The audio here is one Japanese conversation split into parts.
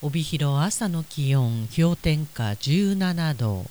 帯広朝の気温氷点下17度。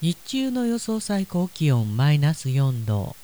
日中の予想最高気温マイナス4度。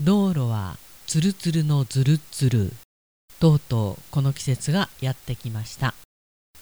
道路はツルツルのズルツル。とうとうこの季節がやってきました。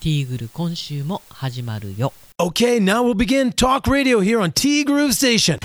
ティーグル今週も始まるよ。Okay, now we'll begin talk radio here on T Groove Station.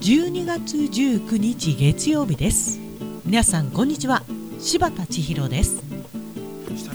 12月19日月曜日です。皆さんこんにちは柴田千尋です。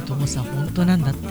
ともさん本当なんだって。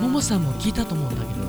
ももさんも聞いたと思うんだけど。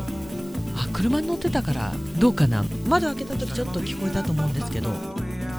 あ車に乗ってたからどうかな。窓開けた時ちょっと聞こえたと思うんですけど。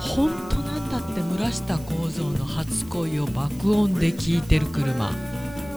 本当なんだって。村下幸三の初恋を爆音で聞いてる車。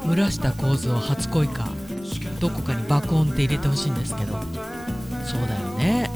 村下幸三初恋か。どこかに爆音って入れてほしいんですけど。そうだよね。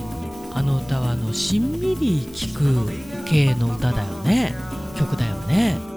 あの歌はあのしんみり聴く系の歌だよね。曲だよね。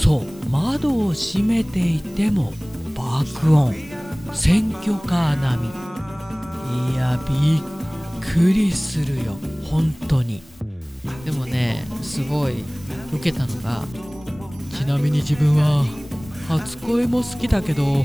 そう。窓を閉めていても爆音。選挙カー並み。いやびっくりするよ。本当に。でもねすごい受けたのがちなみに自分は初恋も好きだけど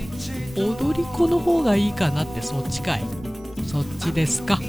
踊り子の方がいいかなってそっちかい。そっちですか。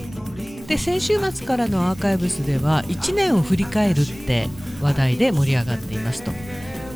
で先週末からのアーカイブスでは1年を振り返るって話題で盛り上がっていますと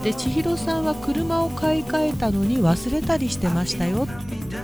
で千尋さんは車を買い替えたのに忘れたりしてましたよ。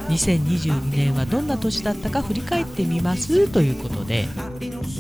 2022年はどんな年だったか振り返ってみます。ということで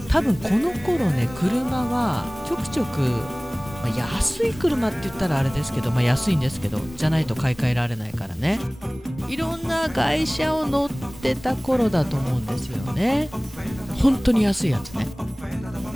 多分この頃ね車はちょくちょく、まあ安い車って言ったらあれですけど、まあ、安いんですけどじゃないと買い替えられないからね。いろんな会社を乗ってた頃だと思うんですよね。本当に安いやつね。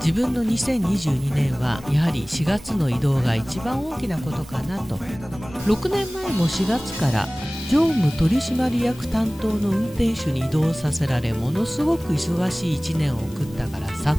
自分の2022年はやはり4月の移動が一番大きなことかなと。6年前も4月から常務取締役担当の運転手に移動させられものすごく忙しい1年を送ったからさ。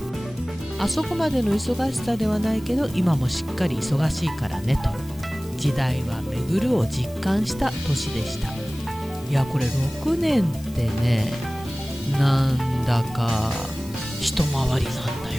あそこまでの忙しさではないけど今もしっかり忙しいからねと。時代は巡るを実感した年でした。いやこれ6年ってねなんだか一回りなんだ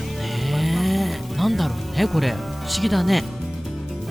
なんだろうねこれ。不思議だね。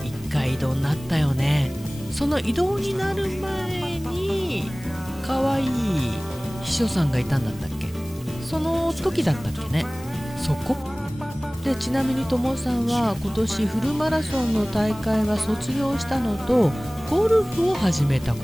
一回移動になったよね。その移動になる前に可愛い秘書さんがいたんだったっけ？その時だったっけね。そこ？でちなみにともさんは今年フルマラソンの大会は卒業したのとゴルフを始めたこ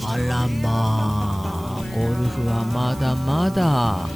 と。あらまあゴルフはまだまだ。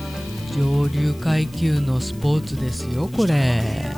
上流階級のスポーツですよこれ。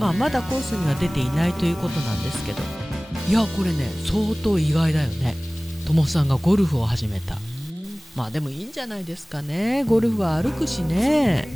まあまだコースには出ていないということなんですけど。いやこれね相当意外だよね。ともさんがゴルフを始めた。まあでもいいんじゃないですかね。ゴルフは歩くしね。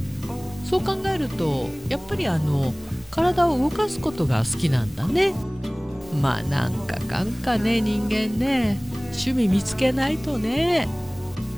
そう考えるとやっぱりあの体を動かすことが好きなんだね。まあなんかかんかね人間ね。趣味見つけないとね。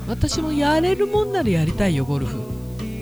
私もやれるもんならやりたいよゴルフ。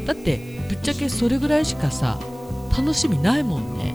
だってぶっちゃけそれぐらいしかさ楽しみないもんね。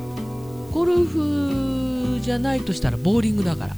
ゴルフじゃないとしたらボーリングだから。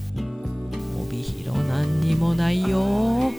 帯広何にもないよ。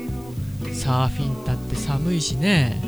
サーフィンだって寒いしね。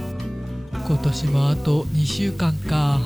今年もあと2週間か。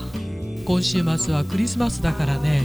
今週末はクリスマスだからね。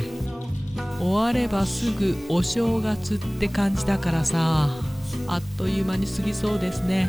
終わればすぐお正月って感じだからさ。あっという間に過ぎそうですね。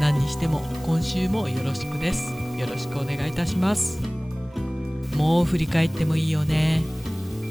何にしても今週もよろしくです。よろしくお願いいたします。もう振り返ってもいいよね。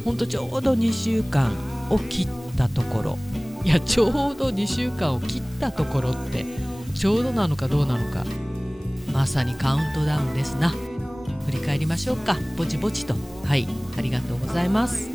ほんとちょうど2週間を切ったところ。いやちょうど2週間を切ったところってちょうどなのかどうなのか。まさにカウントダウンですな。振り返りましょうか。ぼちぼちと。はい。ありがとうございます。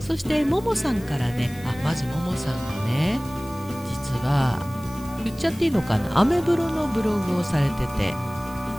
そしてももさんからね。あまずももさんがね。実は言っちゃっていいのかな？アメブロのブログをされてて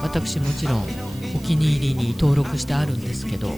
私もちろんお気に入りに登録してあるんですけど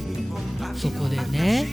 そこでね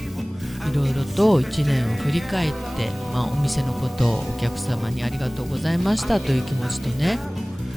いろいろと1年を振り返って、まあ、お店のことをお客様にありがとうございましたという気持ちとね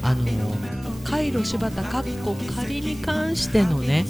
あのカイロ柴田かっこ仮に関してのね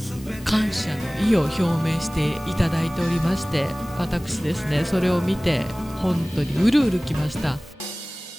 感謝の意を表明していただいておりまして私ですねそれを見て本当にうるうるきました。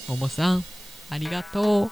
ももさんありがとう。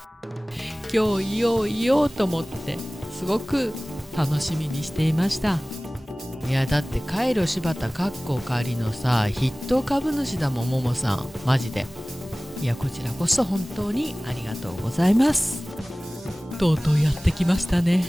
今日言おう言おうと思ってすごく楽しみにしていました。いやだってカイロ柴田かっこ仮のさ筆頭株主だもんももさん。マジで。いやこちらこそ本当にありがとうございます。とうとうやってきましたね。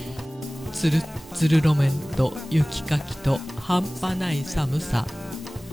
つるつる路面と雪かきと半端ない寒さ。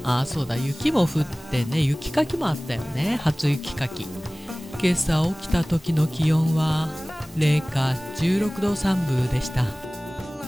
ああそうだ雪も降ってね雪かきもあったよね。初雪かき。今朝起きた時の気温は零下16度3分でした。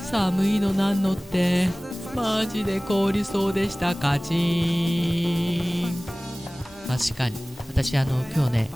寒いのなんのってマジで凍りそうでした。カチーン。確かに。私あの今日ね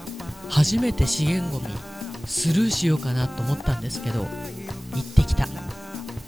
初めて資源ごみスルーしようかなと思ったんですけど行ってきた。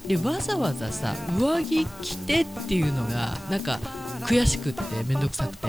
でわざわざさ上着着てっていうのがなんか悔しくってめんどくさくて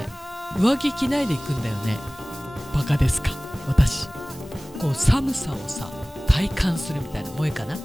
上着着ないで行くんだよね。バカですか。私こう寒さをさ体感するみたいな萌えかな。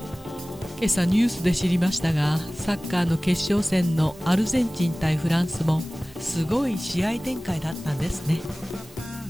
今朝ニュースで知りましたがサッカーの決勝戦のアルゼンチン対フランスもすごい試合展開だったんですね。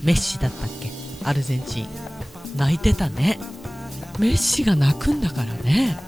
メッシだったっけ？アルゼンチン。泣いてたね。メッシが泣くんだからね。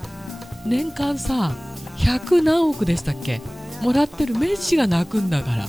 年間さ100何億でしたっけ？もらってるメッシが泣くんだから。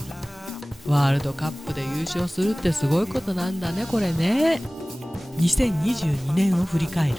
ワールドカップで優勝するってすごいことなんだねこれね。2022年を振り返る。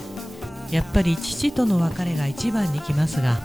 やっぱり父との別れが一番に来ますが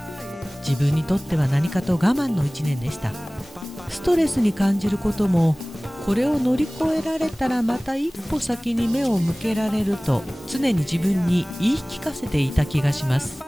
自分にとっては何かと我慢の1年でした。ストレスに感じることもこれを乗り越えられたらまた一歩先に目を向けられると常に自分に言い聞かせていた気がします。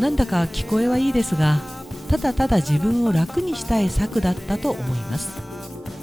なんだか聞こえはいいですがただただ自分を楽にしたい策だったと思います。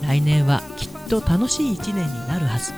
来年はきっと楽しい1年になるはず。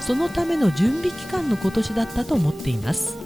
そのための準備期間の今年だったと思っています。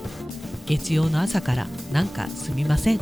月曜の朝からなんかすみません。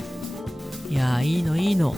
いやーいいのいいの。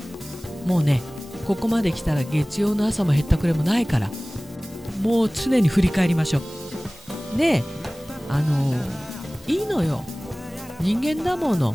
もうねここまで来たら月曜の朝もへったくれもないから。もう常に振り返りましょう。であのーいいのよ。人間だもの。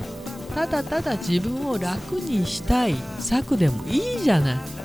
ただただ自分を楽にしたい策でもいいじゃない。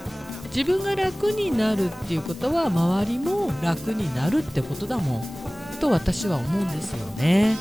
自分が楽になるっていうことは周りも楽になるってことだもんと私は思うんですよね。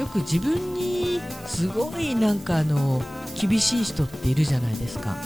よく自分にすごいなんかあの厳しい人っているじゃないですか。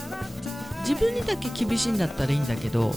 自分にだけ厳しいんだったらいいんだけど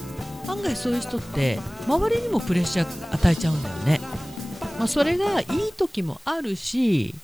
案外そういう人って周りにもプレッシャー与えちゃうんだよね、まあ、それがいい時もあるし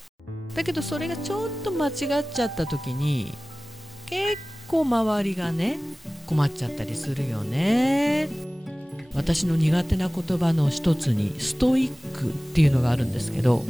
だけどそれがちょっと間違っちゃった時に結構周りがね困っちゃったりするよね。私の苦手な言葉の一つにストイックっていうのがあるんですけど。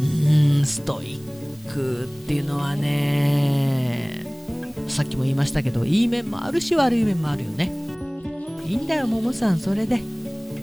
うーんストイックっていうのはねさっきも言いましたけどいい面もあるし悪い面もあるよね。いいんだよももさんそれで。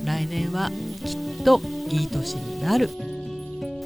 来年はきっといい年になる。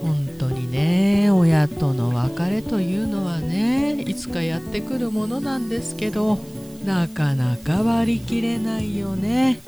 本当にね親との別れというのはねいつかやってくるものなんですけど。なかなか割り切れないよね。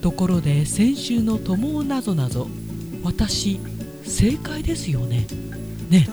ところで先週の「友をなぞなぞ」私正解ですよね。ね。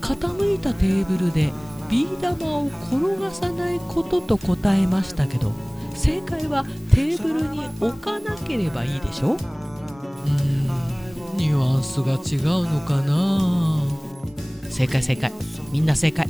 傾いたテーブルでビー玉を転がさないことと答えましたけど正解はテーブルに置かなければいいでしょ？うーん。ニュアンスが違うのかな？正解正解。みんな正解。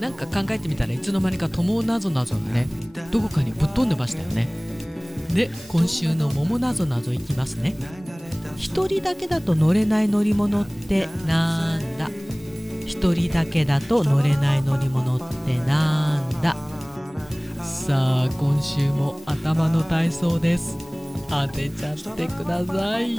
なんか考えてみたらいつの間にか友なぞなぞがねどこかにぶっ飛んでましたよね。で今週の桃なぞなぞいきますね。一人だけだと乗れない乗り物ってなんだ？一人だけだと乗れない乗り物ってなんだ？さあ今週も頭の体操です。当てちゃってください。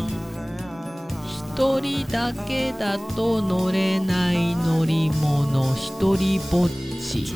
一人だけだと乗れない乗り物。一人ぼっち。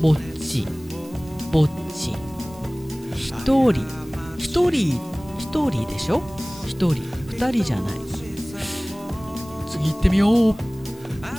ぼっち。ぼっち。一人。一人一人でしょ？一人。二人じゃない。次行ってみよう。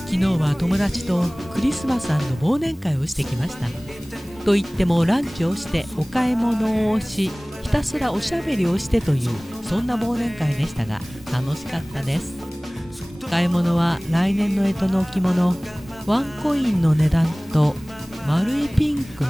昨日は友達とクリスマス忘年会をしてきました。と言ってもランチをしてお買い物をしひたすらおしゃべりをしてというそんな忘年会でしたが楽しかったです。買い物は来年の干支の置物ワンコインの値段と丸いピンクの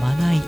まな板。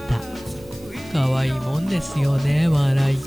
可愛いいもんですよね笑い。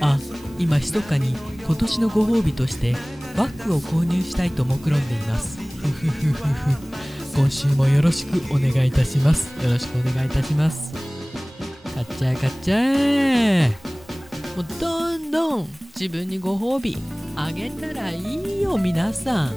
あ今密かに今年のご褒美としてバッグを購入したいと目論んでいます。ふふふふふ。今週もよろしくお願いいたします。よろしくお願いいたします。カッチャーカッチャー。もうどんどん。自分にご褒美あげたらいいよ皆さん。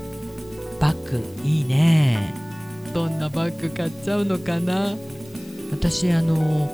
バッグいいね。どんなバッグ買っちゃうのかな？私あの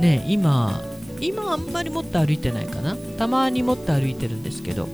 ね今今あんまり持って歩いてないかな？たまに持って歩いてるんですけど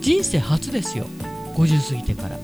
人生初ですよ。50過ぎてから。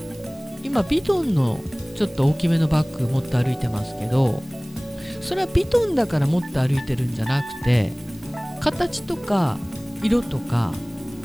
今ビトンのちょっと大きめのバッグ持って歩いてますけどそれはビトンだから持って歩いてるんじゃなくて形とか色とか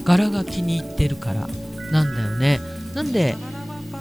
柄が気に入ってるから。なんだよね。なんで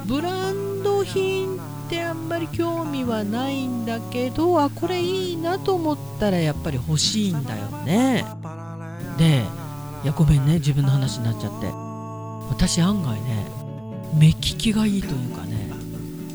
ブランド品ってあんまり興味はないんだけどあこれいいなと思ったらやっぱり欲しいんだよね。でいやごめんね自分の話になっちゃって。私案外ね目利きがいいというかね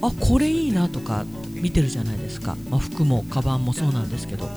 あこれいいなとか見てるじゃないですか、まあ、服もカバンもそうなんですけど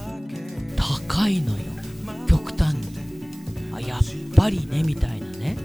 高いのよ。ぱりねみたいなね。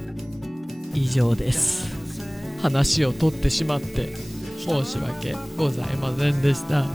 以上です。話を取ってしまって申し訳ございませんでした。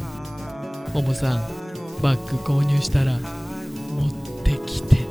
ももさんバッグ購入したら持ってきてね。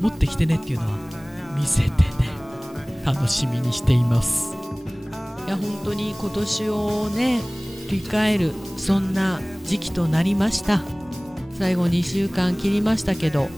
持ってきてねっていうのは見せてね。楽しみにしています。いや本当に今年をね振り返るそんな時期となりました。最後2週間切りましたけど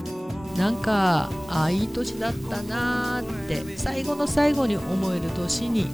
なんかあいい年だったなーって最後の最後に思える年に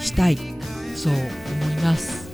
したいそう思います。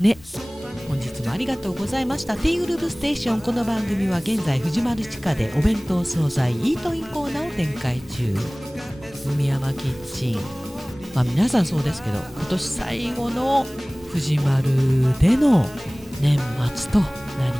ね。本日もありがとうございました。T グループステーションこの番組は現在藤丸地下でお弁当惣菜イートインコーナーを展開中。海山キッチン。まあ皆さんそうですけど今年最後の藤丸での年末とな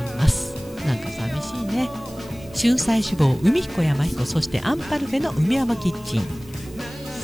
ります。なんか寂しいね。春菜志望海彦山彦そしてアンパルフェの海山キッチン。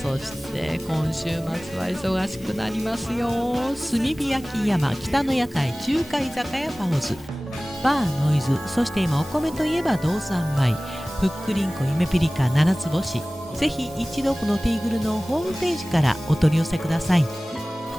そして今週末は忙しくなりますよ。炭火焼き山北の屋台中華居酒屋パオズ。バーノイズそして今お米といえば道産米。ふっくりんこ夢ピリカ七つ星。ぜひ一度このティーグルのホームページからお取り寄せください。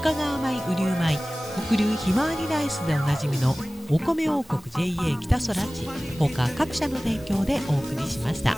深川米雨竜米北流ひまわりライスでおなじみのお米王国 JA 北空地他各社の提供でお送りしました。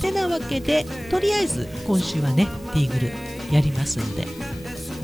てなわけでとりあえず今週はねティーグルやりますんで。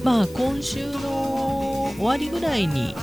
まあ今週の終わりぐらいに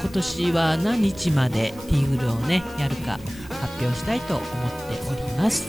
今年は何日までティーグルをねやるか発表したいと思っております。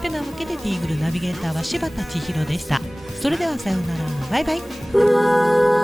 てなわけでティーグルナビゲーターは柴田千尋でした。それではさようなら。バイバイ。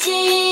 情